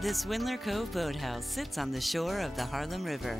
The Swindler Cove Boathouse sits on the shore of the Harlem River.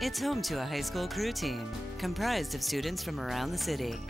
It's home to a high school crew team comprised of students from around the city.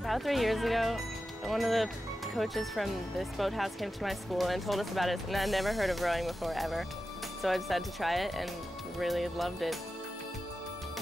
About three years ago, one of the coaches from this boathouse came to my school and told us about it, and I'd never heard of rowing before, ever. So I decided to try it and really loved it.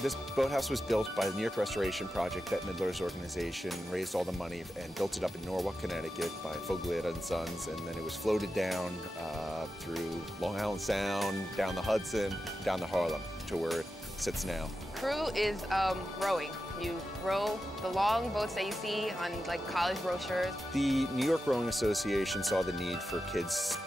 This boathouse was built by the New York Restoration Project, Bette Midler's organization, raised all the money and built it up in Norwalk, Connecticut by Foglietta and Sons, and then it was floated down uh, through Long Island Sound, down the Hudson, down to Harlem to where it sits now. Crew is um, rowing. You row the long boats that you see on like college brochures. The New York Rowing Association saw the need for kids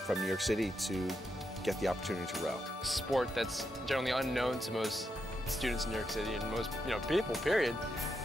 from New York City to get the opportunity to row. Sport that's generally unknown to most students in New York City and most you know people, period.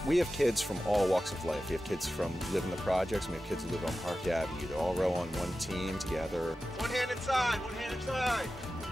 We have kids from all walks of life. We have kids from live in the projects, we have kids who live on Park Avenue. They all row on one team together. One hand inside, one hand inside.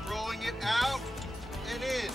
Rolling it out and in.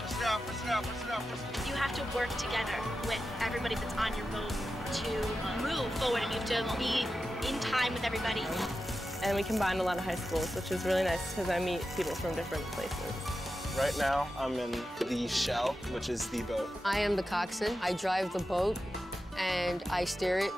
Press it out, press it out, press it out, press it out. You have to work together with everybody that's on your boat to move forward and you have to be in time with everybody. And we combined a lot of high schools, which is really nice because I meet people from different places. Right now, I'm in the shell, which is the boat. I am the coxswain. I drive the boat and I steer it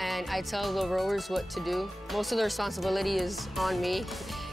and I tell the rowers what to do. Most of the responsibility is on me.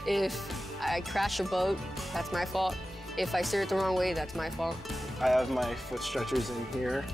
If I crash a boat, that's my fault. If I steer it the wrong way, that's my fault. I have my foot stretchers in here.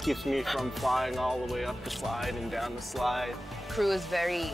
Keeps me from flying all the way up the slide and down the slide. Crew is very,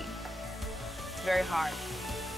it's very hard.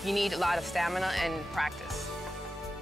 You need a lot of stamina and practice.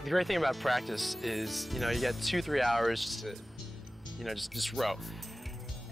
The great thing about practice is, you know, you get two, three hours just to, you know, just, just row.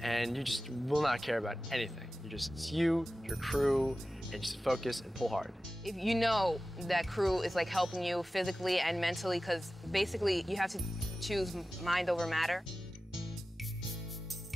And you just will not care about anything. You just, it's you, your crew, and just focus and pull hard. If you know that crew is like helping you physically and mentally, because basically you have to choose mind over matter.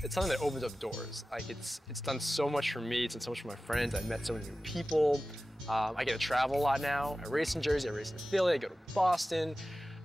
It's something that opens up doors. Like it's, it's done so much for me, it's done so much for my friends. I've met so many new people. Um, I get to travel a lot now. I race in Jersey, I race in Philly, I go to Boston.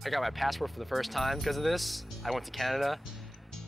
I got my passport for the first time because of this. I went to Canada,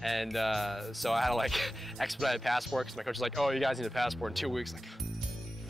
and uh, so I had to like expedite a passport because my coach was like, oh, you guys need a passport in two weeks. Like,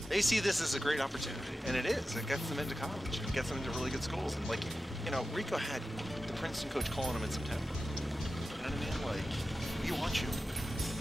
They see this as a great opportunity, and it is. It gets them into college. It gets them into really good schools. And like, you know, Rico had the Princeton coach calling him in September. You know what I mean? Like, we want you.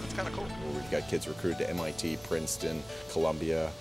That's kind of cool. We've got kids recruited to MIT, Princeton, Columbia,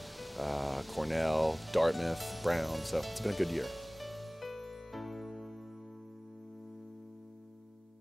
uh, Cornell, Dartmouth, Brown, so it's been a good year.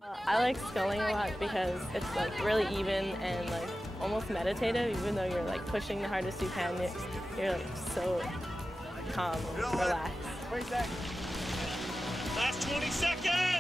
Uh, I like sculling a lot because it's like really even and like almost meditative, even though you're like pushing the hardest you can. You're, you're like so calm and relaxed. Last 20 seconds!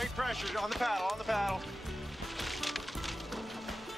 Light pressure on the paddle, on the paddle.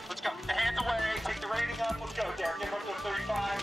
Let's go. Get the hands away. Take the rating up. Let's go, Derek. Get up to 35.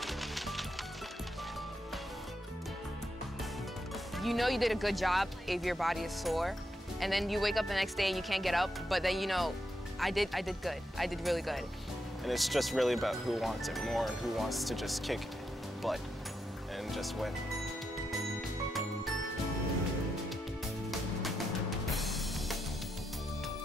You know you did a good job if your body is sore, and then you wake up the next day and you can't get up, but then you know, I did, I did good. I did really good. And it's just really about who wants it more and who wants to just kick butt and just win.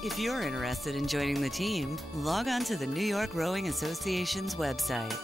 If you're interested in joining the team, log on to the New York Rowing Association's website